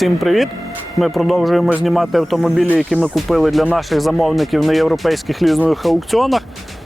Всім привіт! Ми продовжуємо знімати автомобілі, які ми купили для наших замовників на європейських лізнових аукціонах.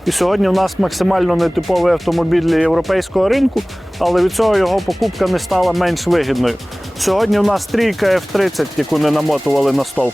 І сьогодні у нас максимально нетиповий автомобіль для європейського ринку, але від цього його покупка не стала менш вигідною. Сьогодні у нас трійка F30, яку не намотували на стол.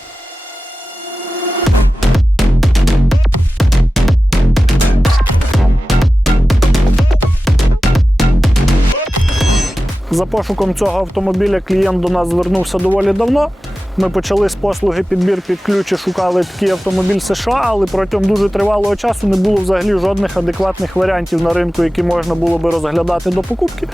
За пошуком цього автомобіля клієнт до нас звернувся доволі давно. Ми почали з послуги підбір під ключ і шукали такий автомобіль США, але протягом дуже тривалого часу не було взагалі жодних адекватних варіантів на ринку, які можна було би розглядати до покупки.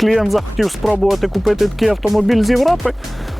Клієнт захотів спробувати купити такий автомобіль з Європи.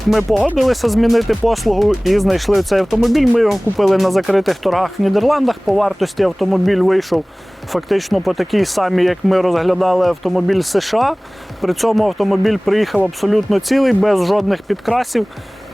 Ми погодилися змінити послугу і знайшли цей автомобіль. Ми його купили на закритих торгах в Нідерландах. По вартості автомобіль вийшов фактично по такій самій, як ми розглядали автомобіль США. При цьому автомобіль приїхав абсолютно цілий, без жодних підкрасів,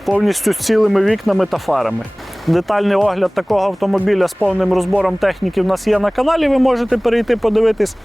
повністю з цілими вікнами та фарами. Детальний огляд такого автомобіля з повним розбором техніки в нас є на каналі. Ви можете перейти подивитись.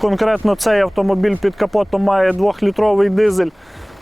Конкретно цей автомобіль під капотом має 2-літровий дизель.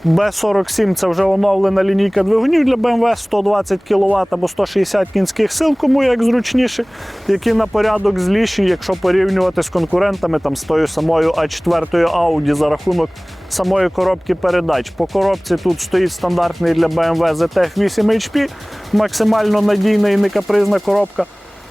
Б47 це вже оновлена лінійка двигунів для BMW 120 кВт або 160 кінських сил, кому як зручніше, які на порядок зліші, якщо порівнювати з конкурентами там, з тою самою А4 Audi за рахунок самої коробки передач. По коробці тут стоїть стандартний для BMW ZF 8 HP, максимально надійна і некапризна коробка.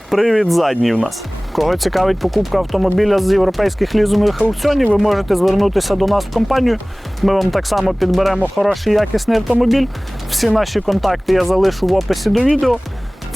Привід задній у нас. Кого цікавить покупка автомобіля з європейських лізингових аукціонів, ви можете звернутися до нас в компанію. Ми вам так само підберемо хороший якісний автомобіль. Всі наші контакти я залишу в описі до відео.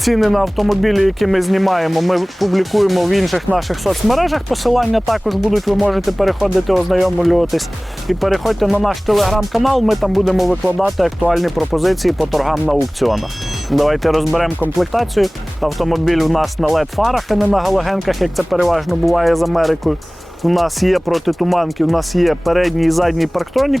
Ціни на автомобілі, які ми знімаємо, ми публікуємо в інших наших соцмережах. Посилання також будуть. Ви можете переходити, ознайомлюватись. І переходьте на наш телеграм-канал. Ми там будемо викладати актуальні пропозиції по торгам на аукціонах. Давайте розберемо комплектацію. Автомобіль у нас на led фарах, а не на галогенках, як це переважно буває з Америкою. У нас є протитуманки, у нас є передній і задній парктронік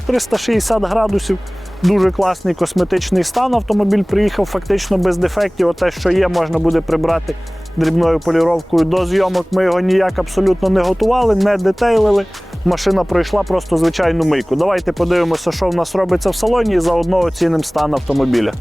360 градусів. Дуже класний косметичний стан. Автомобіль приїхав фактично без дефектів. Оте, що є, можна буде прибрати дрібною поліровкою. До зйомок ми його ніяк абсолютно не готували, не детейлили. Машина пройшла просто звичайну мийку. Давайте подивимося, що в нас робиться в салоні і заодно оцінимо стан автомобіля.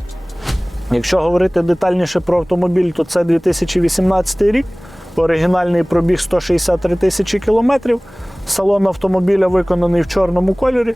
Якщо говорити детальніше про автомобіль, то це 2018 рік. Оригінальний пробіг 163 тисячі кілометрів. Салон автомобіля виконаний в чорному кольорі.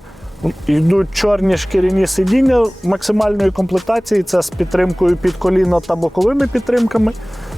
Йдуть чорні шкіряні сидіння максимальної комплектації. Це з підтримкою під коліна та боковими підтримками.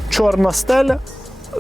Чорна стеля,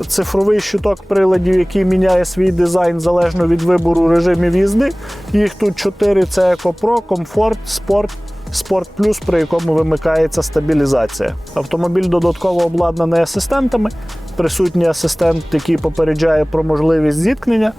цифровий щиток приладів, який міняє свій дизайн залежно від вибору режимів їзди. Їх тут чотири: це EcoPro, Comfort, Sport, Sport Plus, при якому вимикається стабілізація. Автомобіль додатково обладнаний асистентами. Присутній асистент, який попереджає про можливість зіткнення.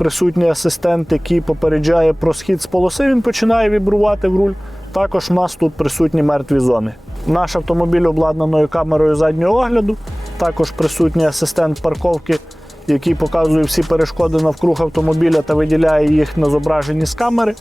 Присутній асистент, який попереджає про схід з полоси, він починає вібрувати в руль. Також у нас тут присутні мертві зони. Наш автомобіль обладнаною камерою заднього огляду. Також присутній асистент парковки, який показує всі перешкоди навкруг автомобіля та виділяє їх на зображенні з камери.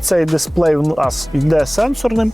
Цей дисплей в нас йде сенсорним.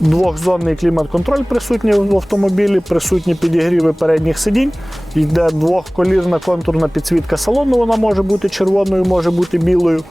Двохзонний клімат-контроль присутній в автомобілі, присутні підігріви передніх сидінь. Йде двохколірна контурна підсвітка салону. Вона може бути червоною, може бути білою.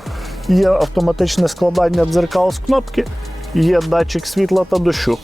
Є автоматичне складання дзеркал з кнопки, є датчик світла та дощу.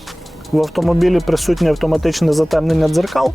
В автомобілі присутнє автоматичне затемнення дзеркал.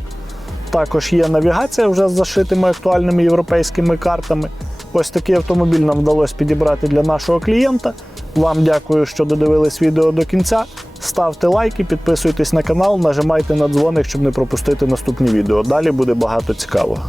Також є навігація вже з зашитими актуальними європейськими картами. Ось такий автомобіль нам вдалося підібрати для нашого клієнта. Вам дякую, що додивились відео до кінця. Ставте лайки, підписуйтесь на канал, нажимайте на дзвоник, щоб не пропустити наступні відео. Далі буде багато цікавого.